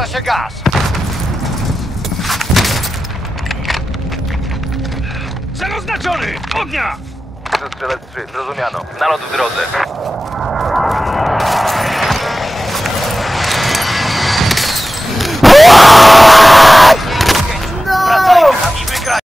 Zbliża się gaz. Cel oznaczony! Ognia! Strzelec 3, zrozumiano. Nalot w drodze.